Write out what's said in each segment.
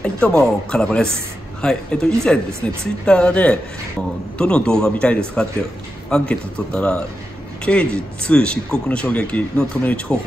はい、どうも、かなこです。はい、えっと、以前ですね、ツイッターで、どの動画見たいですかってアンケート取ったら、刑事2漆黒の衝撃の止め打ち方法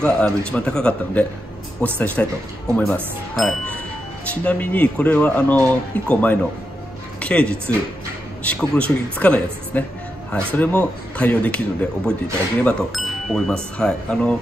があの一番高かったので、お伝えしたいと思います。はい。ちなみに、これはあの、1個前の刑事2漆黒の衝撃つかないやつですね。はい、それも対応できるので覚えていただければと思います。はい。あの、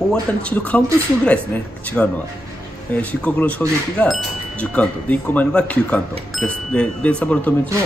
大当たり中のカウント数ぐらいですね、違うのは。えー、漆黒の衝撃が10カウント。で1個前のが9カウント。です。で電サボの止め打ちも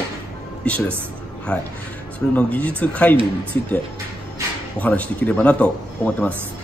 一緒です。はい。それの技術解明についてお話しできればなと思ってます。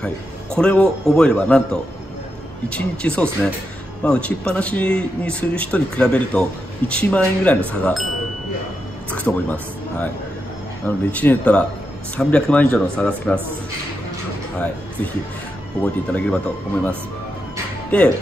はい。これを覚えればなんと1日そうですね。まあ打ちっぱなしにする人に比べると1万円ぐらいの差がつくと思います。はい。なので1年やったら300万以上の差がつきます。はい。ぜひ覚えていただければと思います。で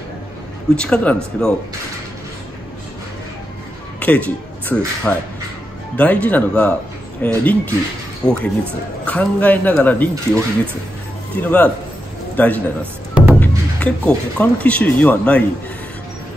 打ち方なんですけど刑事2はい。大事なのが、えー、臨機応変に打つ。考えながら臨機応変に打つ。っていうのが大事になります。結構他の機種にはない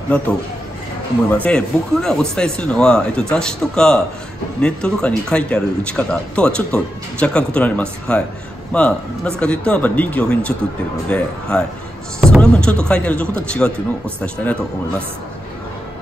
なと思います。で僕がお伝えするのは、えっと、雑誌とかネットとかに書いてある打ち方とはちょっと若干異なります。はい。まあなぜかというとやっぱ臨機応変にちょっと打ってるのではい。その分ちょっと書いてある情報とは違うっていうのをお伝えしたいなと思います。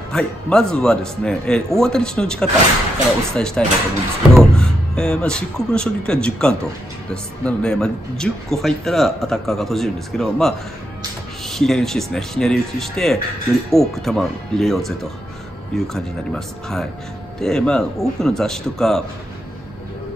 はい。まずはですね、えー、大当たり値の打ち方からお伝えしたいなと思うんですけど、えー、まあ、漆黒の衝撃は10カウントです。なので、まあ、10個入ったらアタッカーが閉じるんですけどまあひねり打ちですね。ひねり打ちしてより多く球を入れようぜという感じになります。はい。でまあ多くの雑誌とか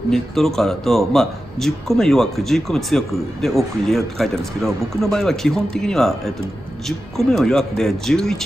ネットとかだと、まあ、10個目弱く11個目強くで多く入れようって書いてあるんですけど僕の場合は基本的には、えっと、10個目を弱くで11、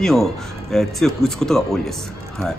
12を、えー、強く打つことが多いです。はい、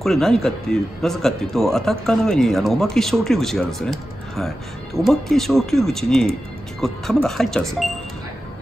これ何かっていうなぜかっていうとアタッカーの上にあのおまけ昇級口があるんですよね。はい、おまけ昇級口に結構球が入っちゃうんですよ。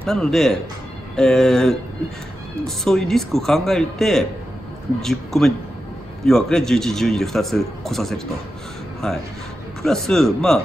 なので、えー、そういうリスクを考えて10個目弱くで11、12で2つ来させると。はい、プラス、まあ、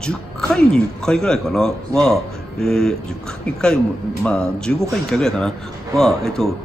10回に1回ぐらいかな。は、えー、10回に1回も、まあ、15回に1回ぐらいかな。は、えっ、ー、と、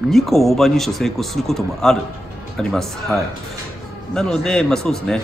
2個オーバー入賞成功することもある、あります。はい。なので、まあそうですね。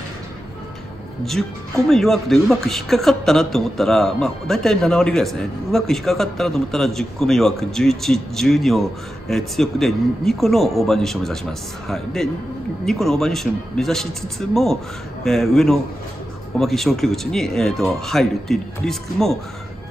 10個目弱くてうまく引っかかったなって思ったら、まあ、大体7割ぐらいですね。うまく引っかかったなと思ったら10個目弱く11、12を、えー、強くで2個のオーバー入賞を目指します、はい、で2個のオーバー入賞を目指しつつも、えー、上のおまけ昇級口に、えーと、入るっていうリスクも、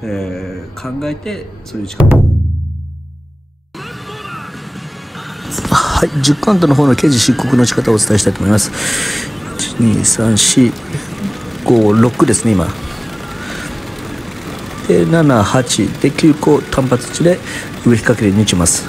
えー、考えてそういう時間。はい10カウントの方の刑事漆黒の仕方をお伝えしたいと思います。1234 56ですね今。で78で9個単発値で上引っ掛けで抜ちます。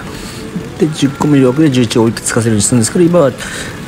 で10個目6で11を追いつかせるようにするんですけど今は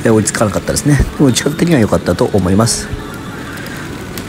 追いつかなかったですね。でも打ち方的には良かったと思います。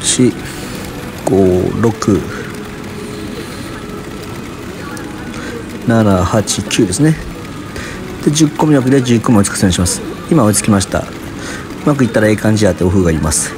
456 789ですね。で10個目6で11個目追いつかせるようにします。今追いつきました。うまくいったらええ感じやってオフがいます。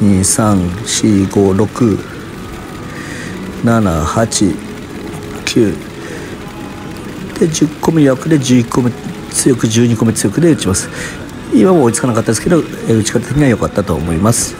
123456789で10個目役で11個目強く12個目強くで打ちます。今も追いつかなかったですけど打ち方的には良かったと思います。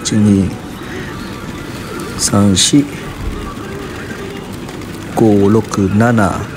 1234567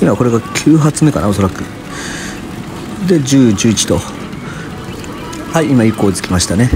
今これが9発目かなおそらく。で1011と。はい今1個追いつきましたね。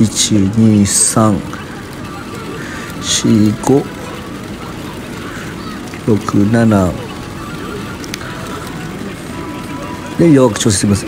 12345 6、7で弱く調整してます。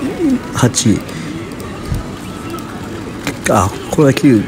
8あこれは9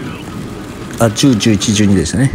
あ101112でしたね。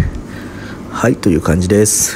はいという感じです。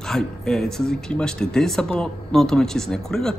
はい、えー、続きまして電サポの止め打ちですね。これが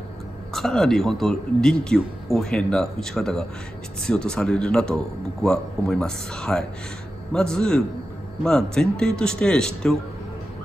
かなり本当臨機応変な打ち方が必要とされるなと僕は思います。はい、まず、まあ、前提として知って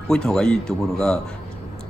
おいた方がいいと思うのが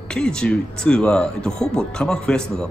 K12 は、えっと、ほぼ球増やすのが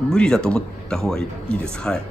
無理だと思った方がいいです。はい。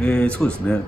えー、そうですね。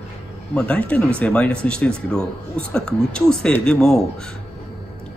まあ、大体の店はマイナスにしてるんですけどおそらく無調整でも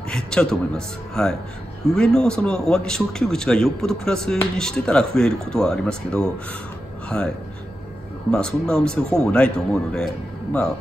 減っちゃうと思います、はい、上のそのお揚げ昇級口がよっぽどプラスにしてたら増えることはありますけど、はい。まあ、そんなお店ほぼないと思うので、ま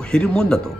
あ、減るもんだと。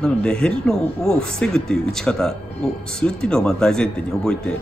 なので減るのを防ぐっていう打ち方をするっていうのをまあ大前提に覚えて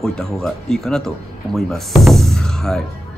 おいた方がいいかなと思います。はい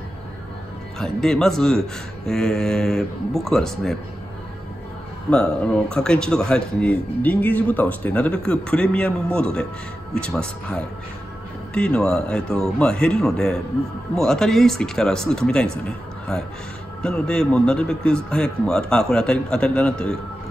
はい、でまず、えー、僕はですねまあ、あの確変中とか入るときにリンゲージボタンを押してなるべくプレミアムモードで打ちます。はい、っていうのは、えーとまあ、減るのでもう当たりエースが来たらすぐ止めたいんですよね。はい、なのでもうなるべく早くもあこれ当たり当たりだなと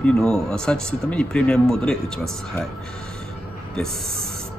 いうのをサーチするためにプレミアムモードで打ちます。はい、です。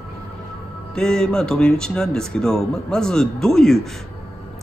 で、まあ、止め打ちなんですけどままずどういう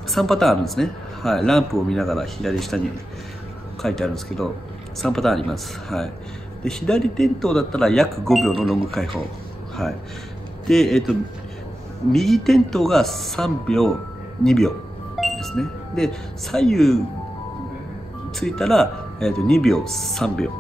3パターンあるんですね。はい、ランプを見ながら左下に書いてあるんですけど3パターンあります、はい、で左点灯だったら約5秒のロング解放、はい、で、えーと、右点灯が3秒2秒ですね。で左右ついたら、えーと、2秒3秒。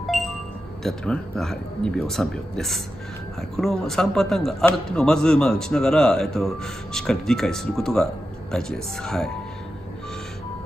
ってやってるかな、はい、2秒3秒です。はい、この3パターンがあるっていうのをまずまあ打ちながら、えっと、しっかり理解することが大事です。はい、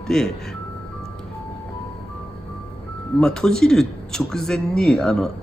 で、まあ、閉じる直前にあの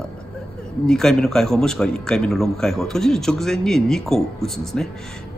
2回目の解放もしくは1回目のロング解放。閉じる直前に2個打つんですね。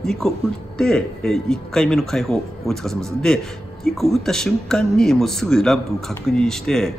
2個打って1回目の解放を追いつかせます。で2個打った瞬間にもうすぐランプを確認して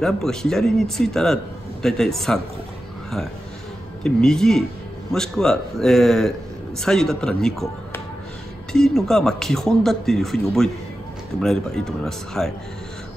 ランプが左についたら大体3個、はい、で右もしくは、えー、左右だったら2個っていうのが、まあ、基本だっていうふうに覚えてもらえればいいと思います。はい。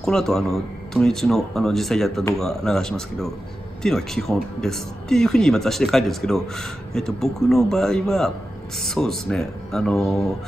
この後、あの、友一の、あの、実際やった動画流しますけど、っていうのが基本です。っていうふうに今雑誌で書いてるんですけど、えっと、僕の場合は、そうですね、あの、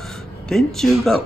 電柱が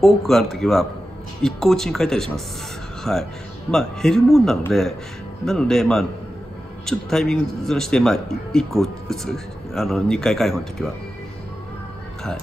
多くある時は、一個打ちに変えたりします。はい。まあ、減るもんなので、なので、まあ、ちょっとタイミングずらして、まあ、1個打つ。あの、2回解放の時は。はい。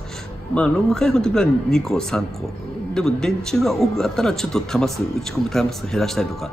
まあ、ロング解放の時は2個、3個。でも電柱が多くあったらちょっと玉数打ち込む玉数減らしたりとか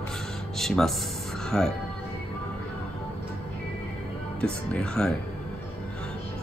しますはいですねはい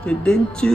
で電柱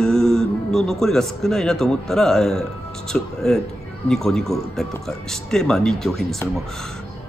の残りが少ないなと思ったら、えー、ちょえー、2個2個打ったりとかして、まあ、臨機応変にそれも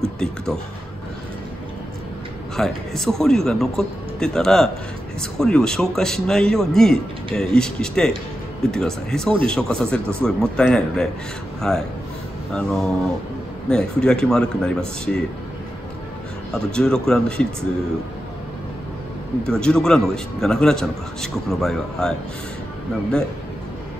打っていくと。はい。へそ保留が残ってたらへそ保留を消化しないように、えー、意識して打ってください。へそ保留消化させるとすごいもったいないので、はい。あのー、ね、振り分けも悪くなりますしあと16ラウンド比率てか16ラウンドがなくなっちゃうのか漆黒の場合は。はい。なので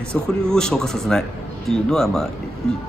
へそ保留を消化させない。っていうのはまあ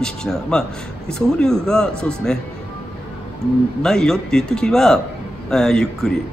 意識しながらまあへそ保留がそうですね。ないよっていう時は、えー、ゆっくり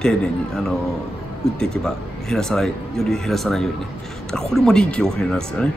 丁寧にあのー、打っていけば減らさないより減らさないようにね。これも臨機応変なんですよね。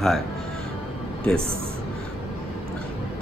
はい。です。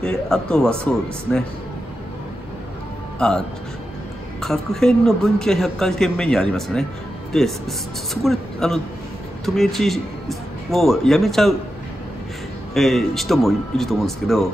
であとはそうですね。あ核変の分岐が100回転目にありますよね。でそこであの止め打ちをやめちゃう、えー、人もいると思うんですけど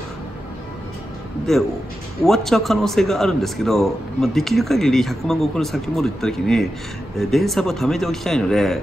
で終わっちゃう可能性があるんですけど、まあ、できる限り100万石の先戻った時に、えー、電サブを貯めておきたいので、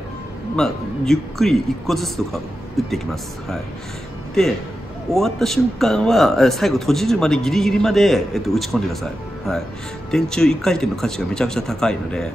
まあ、ゆっくり1個ずつとか打っていきます、はい、で終わった瞬間は最後閉じるまでギリギリまで、えっと、打ち込んでください、はい、電柱1回転の価値がめちゃくちゃ高いので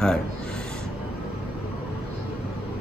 はい。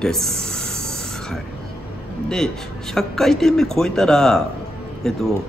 です。で100回転目超えたらえっと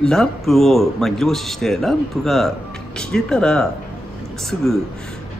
ランプを、まあ、凝視してランプが消えたらすぐ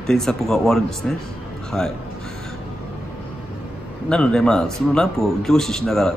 電サポが終わるんですね。はい。なのでまあそのランプを凝視しながら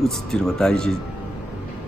打つっていうのが大事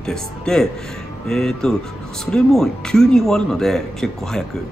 です。でえーと、それも急に終わるので結構早く。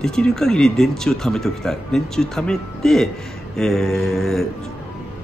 できる限り電池を貯めておきたい。電池貯めて、えー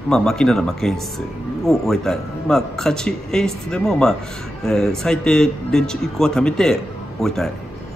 まあ、負けなら負け演出を終えたい、まあ、勝ち演出でも、まあえー、最低電池1個は貯めて終えたい、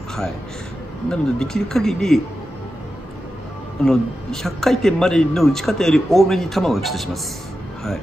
はい、なのでできる限りあの100回転までの打ち方より多めに球を打ち出します、はい、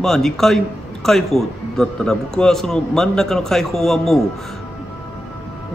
まあ2回開放だったら僕はその真ん中の開放はもう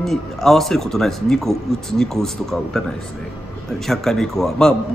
に合わせることないです2個打つ2個打つとか打たないですね100回目以降はまあ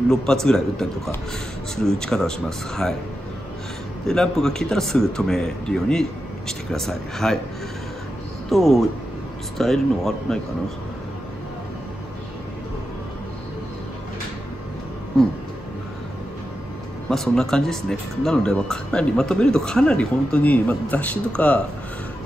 6発ぐらい打ったりとかする打ち方をします。はい。でランプが消えたらすぐ止めるようにしてください。はい。と伝えるのはないかな。うん。まあそんな感じですね。なのでかなりまとめるとかなり本当に、まあ、雑誌とか、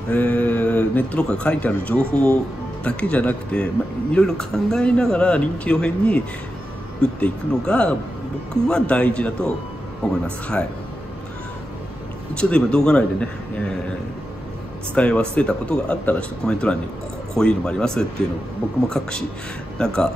えー、ネットとか書いてある情報だけじゃなくて、まあ、いろいろ考えながら臨機応変に打っていくのが僕は大事だと思います。はい。一応で今動画内でね、えー、伝え忘れたことがあったらちょっとコメント欄にこういうのもありますっていうのを僕も書くしなんか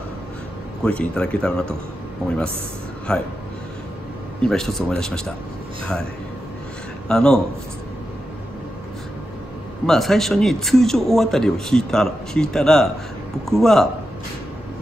ご意見いただけたらなと思います。はい。今一つ思い出しました。はい。あのまあ最初に通常大当たりを引いたら引いたら僕は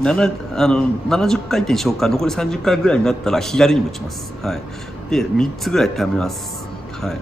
あの70回転消化残り30回ぐらいになったら左にも打ちます、はい、で3つぐらい貯めます、はい、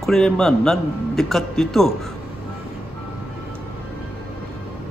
これまあなんでかっていうと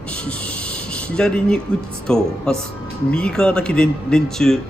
左に打つと、まあ、右側だけ電柱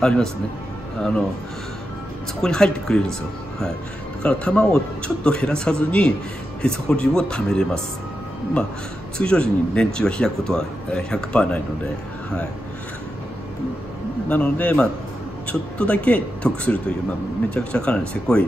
ありますね。あのそこに入ってくれるんですよ、はい、だから球をちょっと減らさずにへそ掘りを貯めれます。まあ通常時に電柱が開くことは100%ないので、はい、なのでまあちょっとだけ得するという、まあ、めちゃくちゃかなりせこい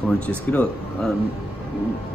友達ですけどあの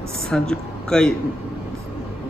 30回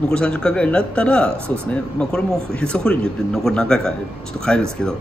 残り30回ぐらいになったらそうですね、まあ、これもへそ掘りによって残り何回かちょっと変えるんですけど、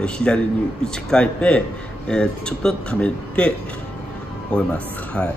え、左に打ち替えて、えー、ちょっと溜めて終えます。はい。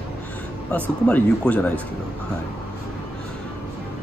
まあそこまで有効じゃないですけどはい。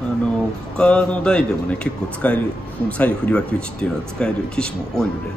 あの他の台でもね結構使える左右振り分け打ちっていうのは使える機種も多いので、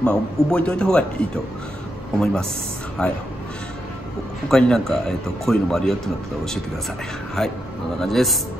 まあ、覚えておいた方がいいと思います。はい。他になんか、えーと、こういうのもあるよってなったら教えてください。はい。こんな感じです。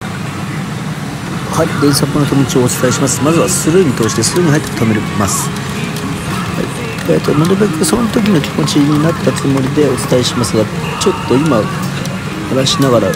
はい、電サポの気持ちをお伝えします。まずはスルーに通してスルーに入って止めます。えーと、なるべくその時の気持ちになったつもりでお伝えしますが、ちょっと今話しながら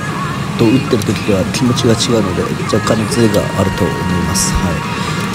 と打ってる時では気持ちが違うので若干のズレがあると思います。はい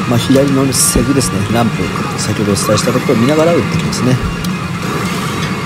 まあ、左のセグですね、ランプ、先ほどお伝えしたことを見ながら打ってきますね。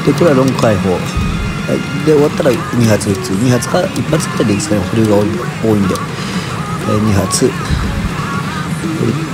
で、これはロン解放。はい、で、終わったら2発打つ。2発か1発くらいでいいですかね、フルが多いんで。え2発打っ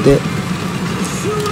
て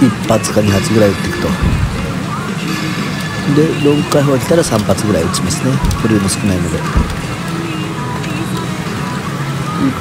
1発か2発ぐらい打っていくとでロング開放が来たら3発ぐらい打ちますねボリューム少ないので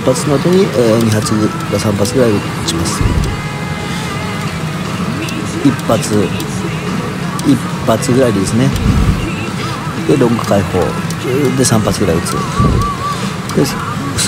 発の後に、え2発か3発ぐらい打ちます。1発1発ぐらいでですね。でロング開放。で3発ぐらい打つ。です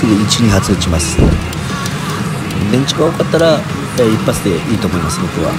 ぐ12発打ちます。電池が多かったら、えー、一発でいいと思います僕は。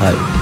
はい。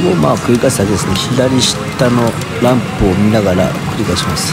もうまあ繰り返すだけですね。左下のランプを見ながら繰り返します。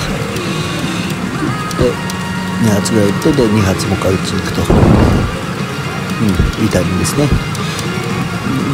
で2発ぐらい打ってで2発もう一回打ちに行くと。うんいいタイミングですね。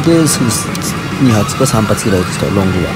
です。2発か3発ぐらい打つとロングは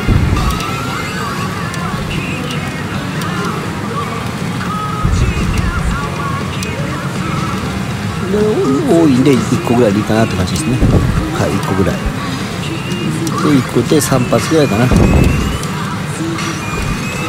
で多いんで1個ぐらいでいいかなって感じですね。はい1個ぐらい。1個で3発ぐらいかな。は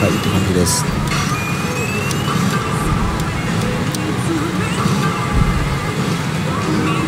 いって感じです。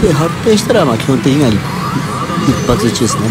で発展したらまあ基本的には一発打ちですね。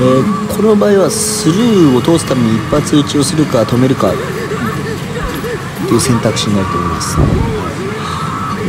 えー、この場合はスルーを通すために一発打ちをするか止めるかっていう選択肢になると思います。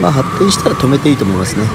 まあ発展したら止めていいと思いますね。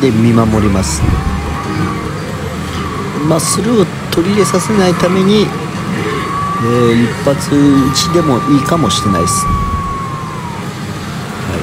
で見守ります。まあスルーを取り入れさせないために、えー、一発打ちでもいいかもしれないです。はい。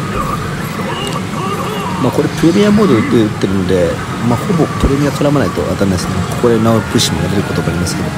まあ、これプレミアモードで打ってるので、まあ、ほぼプレミア絡まないと当たらないですね。ここでなおプッシュもやれることがありますけど。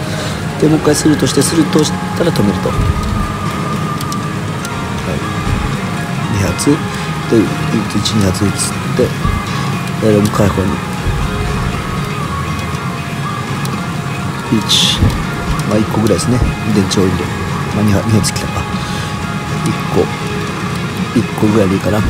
でもう一回するとしてするとしたら止めると、はい、2発。で12発撃つって。でロム解放に1まあ1個ぐらいですね。電池オイルで、まあ、2, 2発来たか1個。1個ぐらいでいいかな。1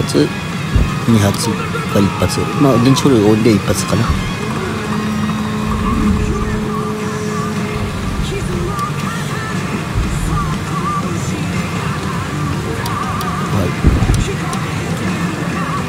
発。2発が1発。まあ電池オイルオイルで1発かな。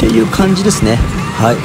っていう感じですね。はい。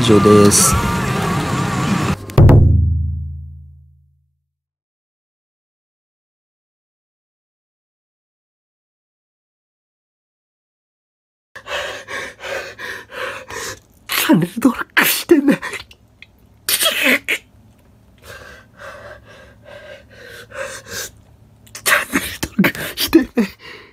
以上です。